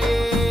yeah.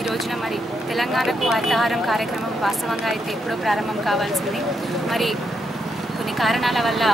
ఈ రోజున మరి తెలంగాణకు హరితహారం కార్యక్రమం వాస్తవంగా అయితే ఎప్పుడో ప్రారంభం కావాల్సింది. మరి కొన్ని కారణాల వల్ల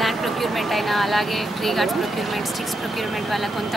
ల్యాండ్ ప్రొక్యూర్మెంట్ అయినా అలాగే tree guards procurement sticks procurement వల్ల కొంత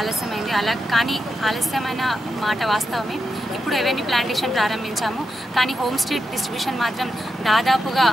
ఆలస్యమైంది. అలా కానీ ఆలస్యమైన మాట వాస్తవమే. ఇప్పుడు ఎవెన్యూ ప్లాంటేషన్ ప్రారంభించాము. కానీ హోమ్ స్ట్రీట్ డిస్ట్రిబ్యూషన్ మాత్రం దాదాపుగా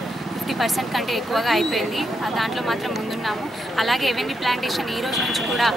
ఫిఫ్టీ పర్సెంట్ కంటే ఎక్కువగా అయిపోయింది. దాంట్లో మాత్రం ముందున్నాము. అలాగే ఎవెన్యూ ప్లాంటేషన్ ఈ రోజు నుంచి కూడా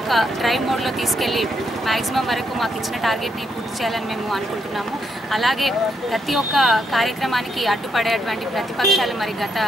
ఒక డ్రైవ్ మోడ్లో తీసుకెళ్ళి మ్యాక్సిమం వరకు మాకు ఇచ్చిన టార్గెట్ని పూర్తి చేయాలని మేము అనుకుంటున్నాము. అలాగే ప్రతి ఒక్క కార్యక్రమానికి అడ్డుపడేటువంటి ప్రతిపక్షాలు మరి గత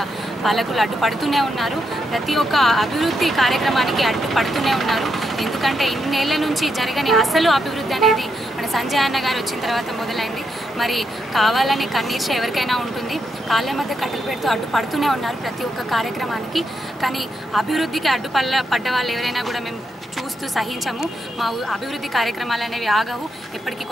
పాలకులు అడ్డుపడుతూనే ఉన్నారు. ప్రతి ఒక్క అభివృద్ధి కార్యక్రమానికి అడ్డుపడుతూనే ఉన్నారు. ఎందుకంటే ఇన్నేళ్ళ నుంచి జరగని అసలు అభివృద్ధి అనేది మన సంజయ్ అన్న గారు వచ్చిన తర్వాత మొదలైంది. మరి కావాలని కన్నీర్ష ఎవరికైనా ఉంటుంది. కాళ్ళ మధ్య కట్టెలు పెడుతూ అడ్డుపడుతూనే ఉన్నారు ప్రతి ఒక్క కార్యక్రమానికి. కానీ అభివృద్ధికి అడ్డుపల్ల పడ్డ వాళ్ళు ఎవరైనా కూడా మేము చూస్తూ సహించము. మా అభివృద్ధి కార్యక్రమాలు అనేవి ఆగవు ఎప్పటికీ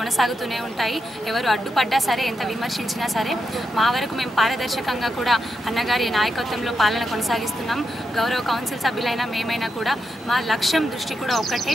కొనసాగుతూనే ఉంటాయి. ఎవరు అడ్డుపడ్డా సరే ఎంత విమర్శించినా సరే మా వరకు మేము పారదర్శకంగా కూడా అన్నగారి నాయకత్వంలో పాలన కొనసాగిస్తున్నాం. గౌరవ కౌన్సిల్ సభ్యులైనా మేమైనా కూడా మా లక్ష్యం దృష్టి కూడా ఒక్కటే.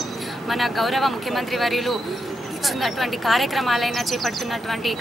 మన గౌరవ ముఖ్యమంత్రి వర్యులు ఇచ్చినటువంటి కార్యక్రమాలైనా చేపడుతున్నటువంటి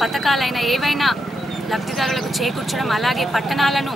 పథకాలైనా ఏవైనా లబ్ధిదారులకు చేకూర్చడం అలాగే పట్టణాలను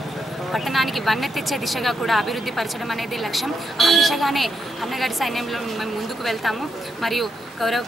పట్టణానికి వన్నె తెచ్చే దిశగా కూడా అభివృద్ధి పరచడం అనేది లక్ష్యం. ఆ దిశగానే అన్నగారి సైన్యంలో మేము ముందుకు వెళ్తాము. మరియు గౌరవ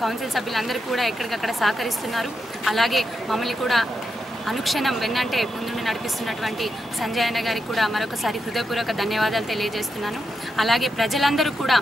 కౌన్సిల్ సభ్యులందరూ కూడా ఎక్కడికక్కడ సహకరిస్తున్నారు. అలాగే మమ్మల్ని కూడా అనుక్షణం వెన్నంటే ముందుండి నడిపిస్తున్నటువంటి సంజయ్ అన్న గారికి కూడా మరొకసారి హృదయపూర్వక ధన్యవాదాలు తెలియజేస్తున్నాను. అలాగే ప్రజలందరూ కూడా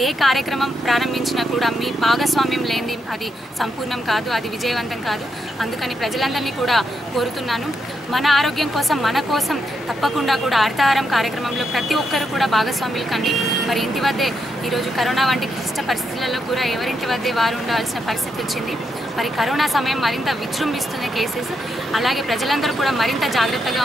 ఏ కార్యక్రమం ప్రారంభించినా కూడా మీ భాగస్వామ్యం లేనిది అది సంపూర్ణం కాదు అది విజయవంతం కాదు. అందుకని ప్రజలందరినీ కూడా కోరుతున్నాను. మన ఆరోగ్యం కోసం మన కోసం తప్పకుండా కూడా హరితహారం కార్యక్రమంలో ప్రతి ఒక్కరు కూడా భాగస్వాములు కండి. మరి ఇంటి వద్దే ఈరోజు కరోనా వంటి క్లిష్ట పరిస్థితులలో కూడా ఎవరింటి వద్దే వారు ఉండాల్సిన పరిస్థితి వచ్చింది. మరి కరోనా సమయం మరింత విజృంభిస్తున్న కేసెస్. అలాగే ప్రజలందరూ కూడా మరింత జాగ్రత్తగా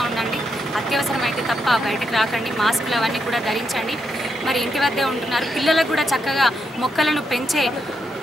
ఉండండి. అత్యవసరమైతే తప్ప బయటకు రాకండి. మాస్కులు అవన్నీ కూడా ధరించండి. మరి ఇంటి వద్దే ఉంటున్నారు. పిల్లలకు కూడా చక్కగా మొక్కలను పెంచే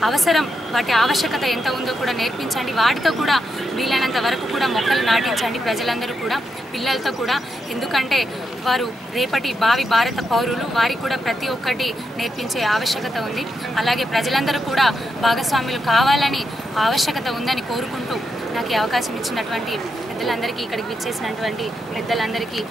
అవసరం వాటి ఆవశ్యకత ఎంత ఉందో కూడా నేర్పించండి. వాటితో కూడా వీలైనంత వరకు కూడా మొక్కలు నాటించండి. ప్రజలందరూ కూడా పిల్లలతో కూడా. ఎందుకంటే వారు రేపటి భావి భారత పౌరులు వారికి కూడా ప్రతి ఒక్కటి నేర్పించే ఆవశ్యకత ఉంది. అలాగే ప్రజలందరూ కూడా భాగస్వాములు కావాలని ఆవశ్యకత ఉందని కోరుకుంటూ నాకు అవకాశం ఇచ్చినటువంటి పెద్దలందరికీ ఇక్కడికి విచ్చేసినటువంటి పెద్దలందరికీ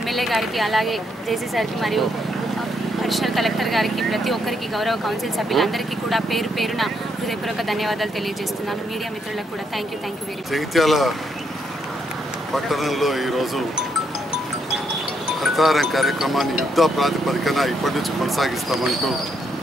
ఎమ్మెల్యే గారికి అలాగే జేసీ సార్కి మరియు అడిషనల్ కలెక్టర్ గారికి ప్రతి ఒక్కరికి గౌరవ కౌన్సిల్ సభ్యులందరికీ కూడా పేరు పేరున హృదయపూర్వక ధన్యవాదాలు తెలియజేస్తున్నాను. మీడియా మిత్రులకు కూడా thank you thank you very Jagtial పట్టణంలో ఈరోజు ప్రచారం కార్యక్రమాన్ని యుద్ధ ప్రాతిపదికన ఇప్పటి నుంచి కొనసాగిస్తామంటూ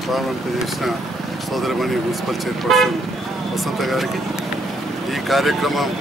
ప్రారంభం చేసిన సోదరమణి మున్సిపల్ చైర్పర్సన్ వసంత గారికి. ఈ కార్యక్రమం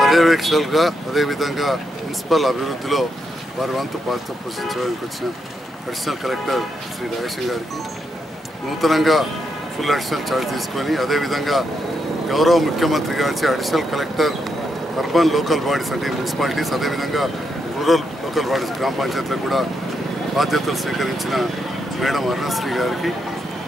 పర్యవేక్షకులుగా అదేవిధంగా మున్సిపల్ అభివృద్ధిలో వారి వంతు పాత్ర పోషించడానికి వచ్చిన అడిషనల్ కలెక్టర్ శ్రీ రాజేశం గారికి నూతనంగా ఫుల్ అడిషనల్ ఛార్జ్ తీసుకొని అదేవిధంగా గౌరవ ముఖ్యమంత్రి గారి additional collector urban local bodies అంటే మున్సిపాలిటీస్ అదేవిధంగా రూరల్ లోకల్ బాడీస్ గ్రామ పంచాయతీలకు కూడా బాధ్యతలు స్వీకరించిన మేడం అరుణశ్రీ గారికి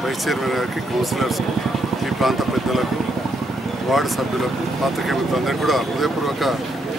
వైస్ చైర్మన్ గారికి కౌన్సిలర్స్ ఈ ప్రాంత పెద్దలకు వార్డు సభ్యులకు పాత్రికేయ మిత్రులందరికీ కూడా హృదయపూర్వక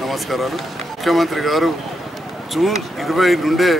నమస్కారాలు. ముఖ్యమంత్రి గారు జూన్ ఇరవై నుండే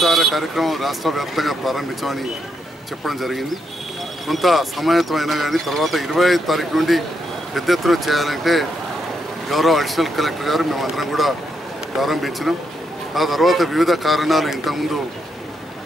హరితహార కార్యక్రమం రాష్ట్ర వ్యాప్తంగా ప్రారంభించమని చెప్పడం జరిగింది. కొంత సమాయత్తమైనా కానీ తర్వాత ఇరవై ఐదు తారీఖు నుండి పెద్ద ఎత్తున చేయాలంటే గౌరవ అడిషనల్ కలెక్టర్ గారు మేమందరం కూడా ప్రారంభించినాం. ఆ తర్వాత వివిధ కారణాలు ఇంతకుముందు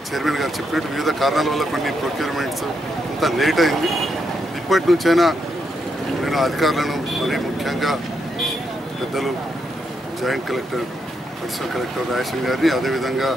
చైర్మన్ గారు చెప్పినట్టు వివిధ కారణాల వల్ల కొన్ని ప్రొక్యూర్మెంట్స్ కొంత లేట్ అయింది. ఇప్పటి నుంచైనా నేను అధికారులను మరి ముఖ్యంగా పెద్దలు joint collector additional collector Rai Singh గారిని అదేవిధంగా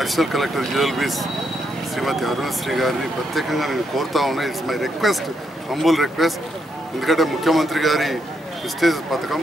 additional collector ULBs Shrimati Arunasri గారిని ప్రత్యేకంగా నేను కోరుతా ఉన్నా. It's my request humble request ఎందుకంటే ముఖ్యమంత్రి గారి విస్టేజ్ పథకం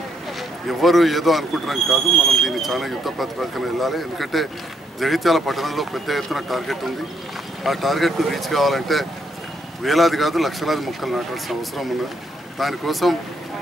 ఎవరు ఏదో అనుకుంటున్నాం కాదు. మనం దీన్ని చాలా యుద్ధ ప్రాతిపదికన వెళ్ళాలి. ఎందుకంటే జగిత్యాల పట్టణంలో పెద్ద ఎత్తున టార్గెట్ ఉంది. ఆ టార్గెట్ను రీచ్ కావాలంటే వేలాది కాదు లక్షలాది మొక్కలు నాటాల్సిన అవసరం ఉన్నది. దానికోసం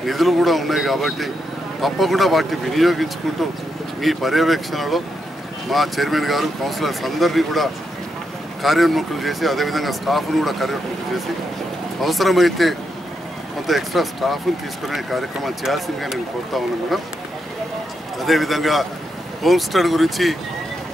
నిధులు కూడా ఉన్నాయి కాబట్టి తప్పకుండా వాటిని వినియోగించుకుంటూ మీ పర్యవేక్షణలో మా చైర్మన్ గారు కౌన్సిలర్స్ అందరినీ కూడా కార్యోన్ముఖులు చేసి అదేవిధంగా స్టాఫ్ను కూడా కార్యోన్ముఖులు చేసి అవసరమైతే కొంత ఎక్స్ట్రా స్టాఫ్ని తీసుకునే కార్యక్రమం చేయాల్సిందిగా నేను కోరుతా ఉన్నాను మేడం. అదేవిధంగా హోమ్ స్టడ్ గురించి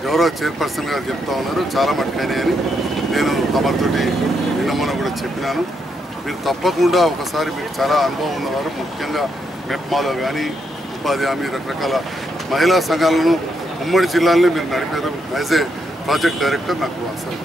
గౌరవ చైర్పర్సన్ గారు చెప్తా ఉన్నారు చాలా మట్టుకైనాయని నేను తమరితోటి నిన్నమ్మన కూడా చెప్పినాను. మీరు తప్పకుండా ఒకసారి మీకు చాలా అనుభవం ఉన్నవారు ముఖ్యంగా మెప్మాలో కానీ ఉపాధి హామీ రకరకాల మహిళా సంఘాలను ఉమ్మడి జిల్లాలని మీరు నడిపేదాం యాజ్ ఏ ప్రాజెక్ట్ డైరెక్టర్ నాకు అసలు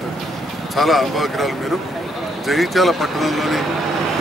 చాలా అనుభవగ్రాలు మీరు. జగిత్యాల పట్టణంలోని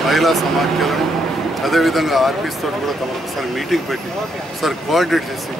మహిళా సమాఖ్యలను అదేవిధంగా ఆర్పీస్ కూడా తమకు ఒకసారి మీటింగ్ పెట్టి ఒకసారి కోఆర్డినేట్ చేసి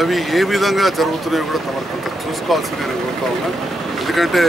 అవి ఏ విధంగా జరుగుతున్నాయో కూడా తమకు కొంత చూసుకోవాల్సి నేను కోరుతా ఉన్నాను ఎందుకంటే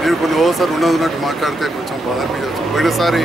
నేను కొన్ని ఓసారి ఉన్నదిన్నట్టు మాట్లాడితే కొంచెం బాధ అనిపించవచ్చు పోయినసారి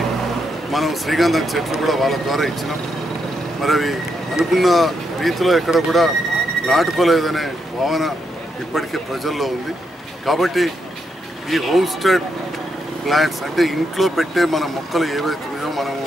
మనం శ్రీగంధం చెట్లు కూడా వాళ్ళ ద్వారా ఇచ్చినాం. మరి అవి అనుకున్న రీతిలో ఎక్కడ కూడా నాటుకోలేదనే భావన ఇప్పటికే ప్రజల్లో ఉంది. కాబట్టి ఈ హోమ్స్టెడ్ ప్లాంట్స్ అంటే ఇంట్లో పెట్టే మన మొక్కలు ఏవైతున్నాయో మనము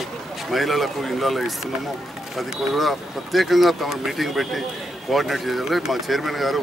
మహిళలకు ఇళ్ళలో ఇస్తున్నామో అది కూడా ప్రత్యేకంగా తమ మీటింగ్ పెట్టి కోఆర్డినేట్ చేయాలి. మా చైర్మన్ గారు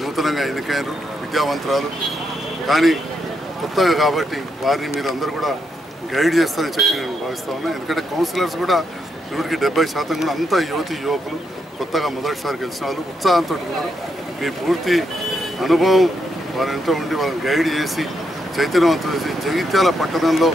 నూతనంగా ఎన్నికైనరు విద్యావంతురాలు. కానీ కొత్తగా కాబట్టి వారిని మీరు అందరూ కూడా గైడ్ చేస్తారని చెప్పి నేను భావిస్తా ఉన్నాను ఎందుకంటే కౌన్సిలర్స్ కూడా నూటికి డెబ్బై శాతం కూడా అంతా యువతి యువకులు కొత్తగా మొదటిసారి గెలిచిన వాళ్ళు ఉత్సాహంతో ఉన్నారు. మీ పూర్తి అనుభవం వారి ఉండి వాళ్ళని గైడ్ చేసి చైతన్యవంతం చేసి జగిత్యాల పట్టణంలో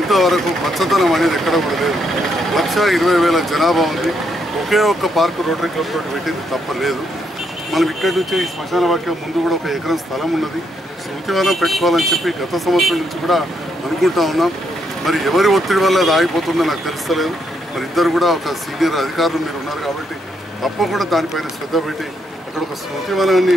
ఇంతవరకు పచ్చదనం అనేది ఎక్కడ కూడా లేదు. లక్ష ఇరవై వేల జనాభా ఉంది. ఒకే ఒక్క పార్కు రోటరీ క్లబ్ తోటి పెట్టింది తప్పలేదు మనం ఇక్కడి నుంచే ఈ శ్మశాన వాక్యం ముందు కూడా ఒక ఎకరం స్థలం ఉన్నది. శృతివనం పెట్టుకోవాలని చెప్పి గత సంవత్సరం నుంచి కూడా అనుకుంటా ఉన్నాం. మరి ఎవరి ఒత్తిడి వల్ల అది ఆగిపోతుందో నాకు తెలుస్తలేదు. మరి ఇద్దరు కూడా ఒక సీనియర్ అధికారులు మీరు ఉన్నారు కాబట్టి తప్పకుండా దానిపైన శ్రద్ధ పెట్టి అక్కడ ఒక స్మృతివనాన్ని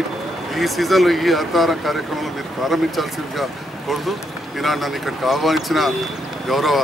ఈ సీజన్లో ఈ హరితార కార్యక్రమంలో మీరు ప్రారంభించాల్సిందిగా కోరుతూ ఈనాడు నన్ను ఇక్కడికి ఆహ్వానించిన గౌరవ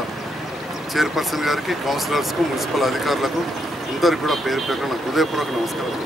చైర్పర్సన్ గారికి కౌన్సిలర్స్కు మున్సిపల్ అధికారులకు అందరికీ కూడా పేరు పేరు హృదయపూర్వక నమస్కారం